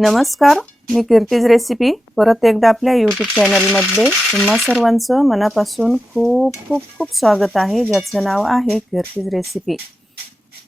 नमस्कार मी कीर्तीज रेसिपी. परत एकदा आपल्या यूट्यूब चॅनलमध्ये तुम्हा सर्वांचं मनापासून खूप खूप खूप स्वागत आहे ज्याचं नाव आहे कीर्तीज रेसिपी.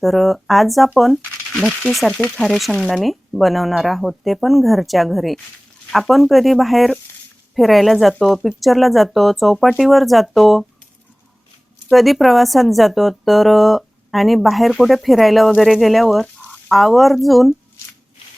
तर आज आपण भट्टीसारखे खारे शेंगदाणे बनवणार आहोत ते पण घरच्या घरी. आपण कधी बाहेर फिरायला जातो पिक्चरला जातो चौपाटीवर जातो कधी प्रवासात जातो तर आणि बाहेर कुठे फिरायला वगैरे गेल्यावर आवर्जून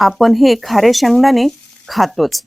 आपण हे खारे शेंगदाणे खातोच.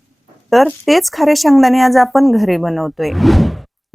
तर तेच खारे शेंगदाणे आज आपण घरी बनवतोय.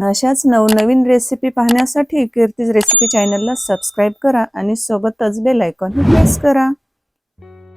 अशाच नवनवीन रेसिपी पाहण्यासाठी कीर्तीज रेसिपी चॅनलला सबस्क्राईब करा आणि सोबतच बेल आयकॉन प्रेस करा.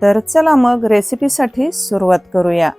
तर चला मग रेसिपीसाठी सुरुवात करूया.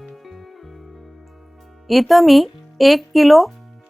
इथं मी एक किलो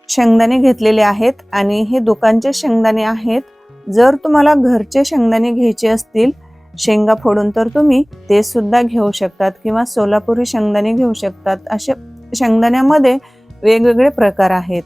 शेंगदाणे घेतलेले आहेत आणि हे दुकानचे शेंगदाणे आहेत. जर तुम्हाला घरचे शेंगदाणे घ्यायचे असतील शेंगा फोडून तर तुम्ही ते सुद्धा घेऊ शकतात किंवा सोलापुरी शेंगदाणे घेऊ शकतात. असे शेंगदाण्यामध्ये वेगवेगळे प्रकार आहेत.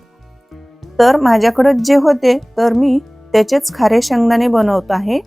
तर माझ्याकडे जे होते तर मी त्याचेच खारे शेंगदाणे बनवत आहे.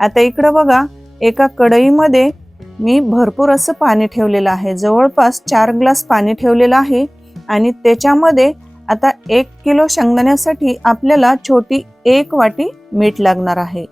आता इकडं बघा एका कढईमध्ये मी भरपूर असं पाणी ठेवलेलं आहे. जवळपास चार ग्लास पाणी ठेवलेलं आहे आणि त्याच्यामध्ये आता एक किलो शेंगदाण्यासाठी आपल्याला छोटी एक वाटी मीठ लागणार आहे.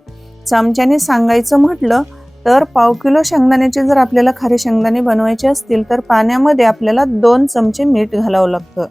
चमच्याने सांगायचं म्हटलं तर पाव किलो शेंगदाण्याचे जर आपल्याला खारे शेंगदाणे बनवायचे असतील तर पाण्यामध्ये आपल्याला दोन चमचे मीठ घालावं लागतं.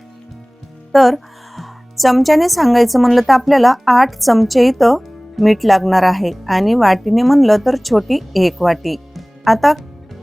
तर चमच्याने सांगायचं म्हणलं तर आपल्याला आठ चमचे इथं मीठ लागणार आहे आणि वाटीने म्हणलं तर छोटी एक वाटी. आता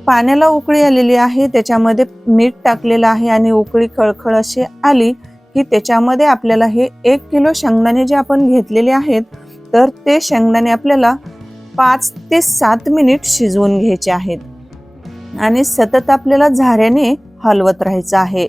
पाण्याला उकळी आलेली आहे त्याच्यामध्ये मीठ टाकलेलं आहे आणि उकळी खळखळ अशी आली की त्याच्यामध्ये आपल्याला हे एक किलो शेंगदाणे जे आपण घेतलेले आहेत तर ते शेंगदाणे आपल्याला पाच ते सात मिनिट शिजवून घ्यायचे आहेत. आणि सतत आपल्याला झाऱ्याने हलवत राहायचं आहे.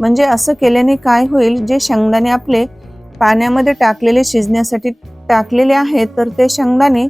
म्हणजे असं केल्याने काय होईल जे शेंगदाणे आपले पाण्यामध्ये टाकलेले शिजण्यासाठी टाकलेले आहेत तर ते शेंगदाणे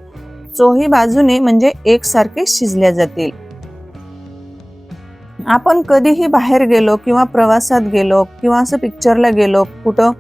चोही बाजूने म्हणजे एकसारखे शिजल्या जातील. आपण कधीही बाहेर गेलो किंवा प्रवासात गेलो किंवा असं पिक्चरला गेलो कुठं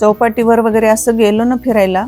चौपाटीवर वगैरे असं गेलो ना फिरायला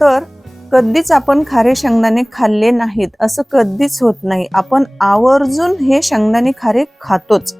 तर कधीच आपण खारे शेंगदाणे खाल्ले नाहीत. असं कधीच होत नाही. आपण आवर्जून हे शेंगदाणे खारे खातोच.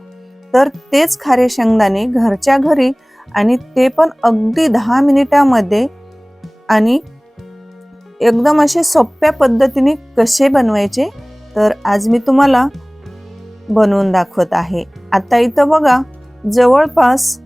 तर तेच खारे शेंगदाणे घरच्या घरी आणि ते पण अगदी दहा मिनिटामध्ये आणि एकदम असे सोप्या पद्धतीने कसे बनवायचे? तर आज मी तुम्हाला बनवून दाखवत आहे. आता इथं बघा जवळपास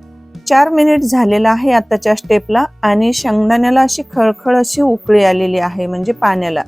चार मिनिट झालेला आहे आताच्या स्टेपला आणि शेंगदाण्याला अशी खळखळ अशी उकळी आलेली आहे म्हणजे पाण्याला.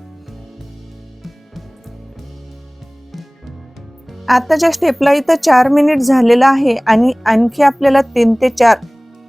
आताच्या स्टेपला इथं चार मिनिट झालेला आहे आणि आणखी आपल्याला तीन ते चार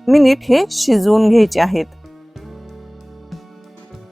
मिनिट हे शिजवून घ्यायचे आहेत.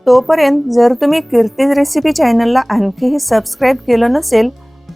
तोपर्यंत जर तुम्ही कीर्ती रेसिपी चॅनलला आणखीही सबस्क्राईब केलं नसेल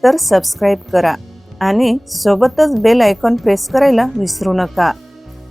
तर सबस्क्राईब करा आणि सोबतच बेल आयकॉन प्रेस करायला विसरू नका.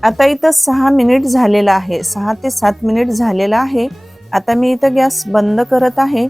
आता इथं सहा मिनिट झालेला आहे. सहा ते सात मिनिट झालेला आहे. आता मी इथं गॅस बंद करत आहे.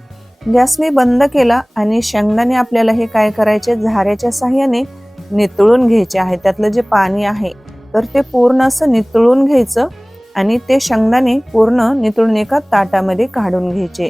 गॅस मी बंद केला आणि शेंगदाणे आपल्याला हे काय करायचे? झाऱ्याच्या साह्याने नितळून घ्यायचे आहे. त्यातलं जे पाणी आहे तर ते पूर्ण असं नितळून घ्यायचं आणि ते शेंगदाणे पूर्ण नितळून एका ताटामध्ये काढून घ्यायचे.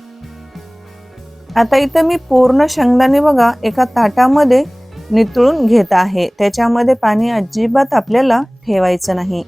आता इथं मी पूर्ण शेंगदाणे बघा एका ताटामध्ये नितळून घेत आहे. त्याच्यामध्ये पाणी अजिबात आपल्याला ठेवायचं नाही.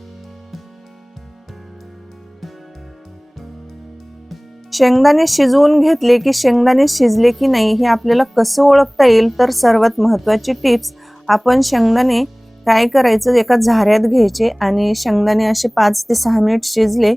शेंगदाणे शिजवून घेतले की शेंगदाणे शिजले की नाही हे आपल्याला कसं ओळखता येईल? तर सर्वात महत्त्वाची टिप्स आपण शेंगदाणे काय करायचं एका झाऱ्यात घ्यायचे आणि शेंगदाणे असे पाच ते सहा मिनिट शिजले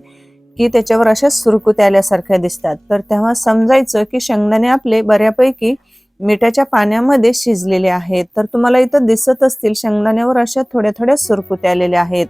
की त्याच्यावर अशा सुरकुत्या आल्यासारख्या दिसतात. तर तेव्हा समजायचं की शेंगदाणे आपले बऱ्यापैकी मिठाच्या पाण्यामध्ये शिजलेले आहेत. तर तुम्हाला इथं दिसत असतील शेंगदाण्यावर अशा थोड्या थोड्या सुरकुत्या आलेल्या आहेत.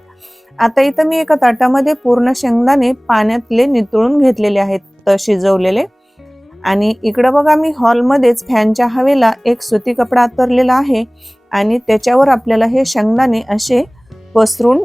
आता इथं मी एका ताटामध्ये पूर्ण शेंगदाणे पाण्यातले नितळून घेतलेले आहेत. शिजवलेले. आणि इकडं बघा मी हॉलमध्येच फॅनच्या हवेला एक सुती कपडा आतरलेला आहे आणि त्याच्यावर आपल्याला हे शेंगदाणे असे पसरून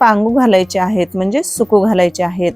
पांगू घालायचे आहेत म्हणजे सुकू घालायचे आहेत.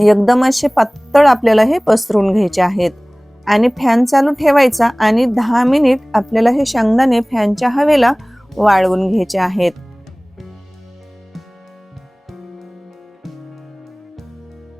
एकदम असे पातळ आपल्याला हे पसरून घ्यायचे आहेत. आणि फॅन चालू ठेवायचा आणि दहा मिनिट आपल्याला हे शेंगदाणे फॅनच्या हवेला वाळवून घ्यायचे आहेत.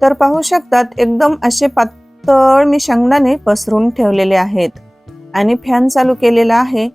तर पाहू शकतात एकदम असे पातळ मी शेंगदाणे पसरून ठेवलेले आहेत. आणि फॅन चालू केलेला आहे.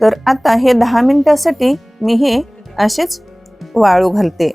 तर आता हे दहा मिनिटासाठी मी हे असेच वाळू घालते.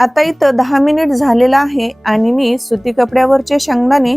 आता इथं दहा मिनिट झालेला आहे आणि मी सुती कपड्यावरचे शेंगदाणे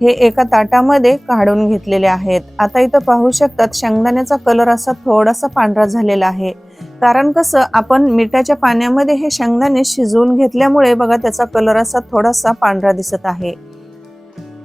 हे एका ताटामध्ये काढून घेतलेले आहेत. आता इथं पाहू शकतात शेंगदाण्याचा कलर असा थोडासा पांढरा झालेला आहे. कारण कसं आपण मिठाच्या पाण्यामध्ये हे शेंगदाणे शिजवून घेतल्यामुळे बघा त्याचा कलर असा थोडासा पांढरा दिसत आहे.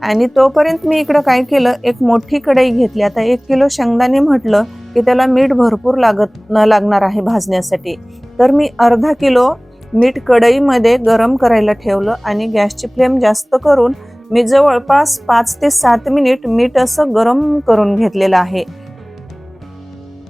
आणि तोपर्यंत मी इकडं काय केलं एक मोठी कढई घेतली. आता एक किलो शेंगदाणे म्हटलं की त्याला मीठ भरपूर लागत न लागणार आहे भाजण्यासाठी. तर मी अर्धा किलो मीठ कढईमध्ये गरम करायला ठेवलं आणि गॅसची फ्लेम जास्त करून मी जवळपास पाच ते सात मिनिट मीठ असं गरम करून घेतलेलं आहे.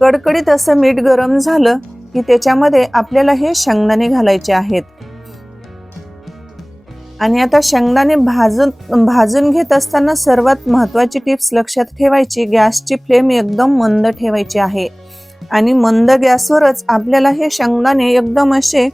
कडकडीत असं मीठ गरम झालं की त्याच्यामध्ये आपल्याला हे शेंगदाणे घालायचे आहेत. आणि आता शेंगदाणे भाजून भाजून घेत असताना सर्वात महत्वाची टिप्स लक्षात ठेवायची गॅसची फ्लेम एकदम मंद ठेवायची आहे. आणि मंद गॅसवरच आपल्याला हे शेंगदाणे एकदम असे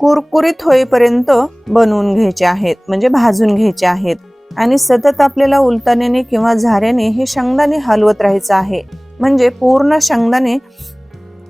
कुरकुरीत होईपर्यंत बनवून घ्यायचे आहेत म्हणजे भाजून घ्यायचे आहेत. आणि सतत आपल्याला उलटाण्याने किंवा झाऱ्याने हे शेंगदाणे हलवत राहायचं आहे. म्हणजे पूर्ण शेंगदाणे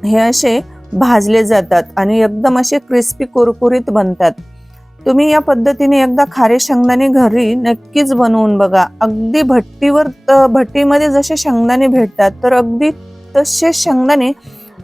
हे असे भाजले जातात आणि एकदम असे क्रिस्पी कुरकुरीत बनतात. तुम्ही या पद्धतीने एकदा खारे शेंगदाणे घरी नक्कीच बनवून बघा. अगदी भट्टीवर भट्टीमध्ये जसे शेंगदाणे भेटतात तर अगदी तसे शेंगदाणे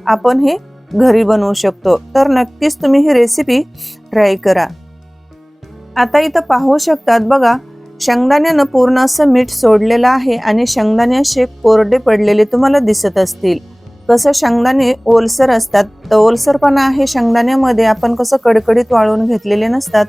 आपण हे घरी बनवू शकतो. तर नक्कीच तुम्ही ही रेसिपी ट्राय करा. आता इथं पाहू शकतात बघा शेंगदाण्यानं पूर्ण असं मीठ सोडलेलं आहे आणि शेंगदाणे असे कोरडे पडलेले तुम्हाला दिसत असतील. कसं शेंगदाणे ओलसर असतात तर ओलसरपणा आहे शेंगदाण्यामध्ये. आपण कसं कडकडीत वाळून घेतलेले नसतात.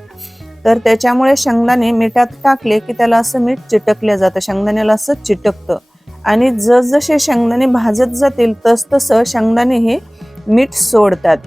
तर त्याच्यामुळे शेंगदाणे मिठात टाकले की त्याला असं मीठ चिटकलं जातं. शेंगदाण्याला असं चिटकतं. आणि जसजसे शेंगदाणे भाजत जातील तसतसं शेंगदाणे हे मीठ सोडतात.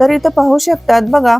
तर इथं पाहू शकतात बघा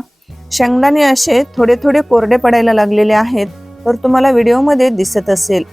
शेंगदाणे असे थोडे थोडे कोरडे पडायला लागलेले आहेत. तर तुम्हाला व्हिडिओमध्ये दिसत असेल.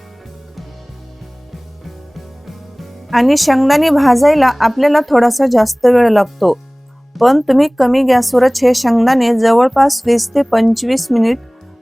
आणि शेंगदाणे भाजायला आपल्याला थोडासा जास्त वेळ लागतो. पण तुम्ही कमी गॅसवरच हे शेंगदाणे जवळपास वीस ते पंचवीस मिनिट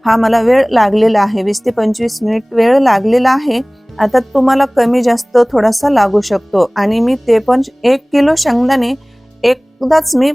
हा मला वेळ लागलेला आहे. वीस ते पंचवीस मिनिट वेळ लागलेला आहे. आता तुम्हाला कमी जास्त थोडासा लागू शकतो. आणि मी ते पण एक किलो शेंगदाणे एकदाच मी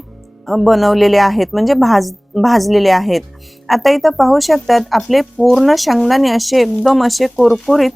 बनवलेले आहेत. म्हणजे भाज भाजलेले आहेत. आता इथं पाहू शकतात आपले पूर्ण शेंगदाणे असे एकदम असे कुरकुरीत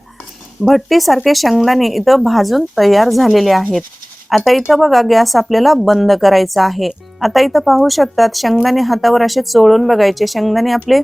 भट्टीसारखे शेंगदाणे इथं भाजून तयार झालेले आहेत. आता इथं बघा गॅस आपल्याला बंद करायचा आहे. आता इथं पाहू शकतात शेंगदाणे हातावर असे चोळून बघायचे. शेंगदाणे आपले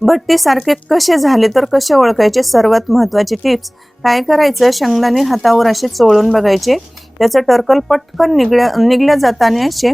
भट्टीसारखे कसे झाले तर कसे ओळखायचे? सर्वात महत्वाची टिप्स. काय करायचं? शेंगदाणे हातावर असे चोळून बघायचे. त्याचं टर्कल पटकन निघल्या निघल्या जाताना असे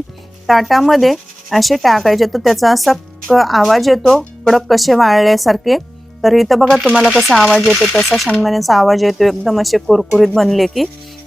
ताटामध्ये असे टाकायचे. तर त्याचा असा क आवाज येतो. कडक कसे वाळल्यासारखे. तर इथं बघा तुम्हाला कसा आवाज येतो तसा शेंगदाण्याचा आवाज येतो एकदम असे कुरकुरीत बनले की.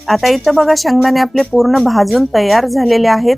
आता इथं बघा शेंगदाणे आपले पूर्ण भाजून तयार झालेले आहेत.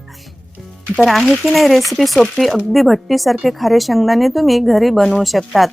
तर आहे की नाही रेसिपी सोपी? अगदी भट्टीसारखे खारे शेंगदाणे तुम्ही घरी बनवू शकतात.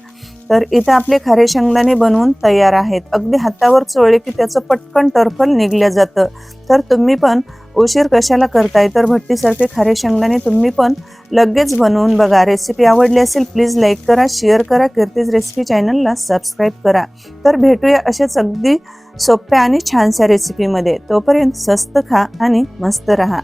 तर इथं आपले खारे शेंगदाणे बनवून तयार आहेत. अगदी हातावर चोळले की त्याचं पटकन टरफल निघलं जातं. तर तुम्ही पण उशीर कशाला करताय? तर भट्टीसारखे खारे शेंगदाणे तुम्ही पण लगेच बनवून बघा. रेसिपी आवडली असेल प्लीज लाईक करा शेअर करा. कीर्तीज रेसिपी चॅनलला सबस्क्राईब करा. तर भेटूया असेच अगदी सोप्या आणि छानशा रेसिपीमध्ये तोपर्यंत स्वस्त खा आणि मस्त रहा.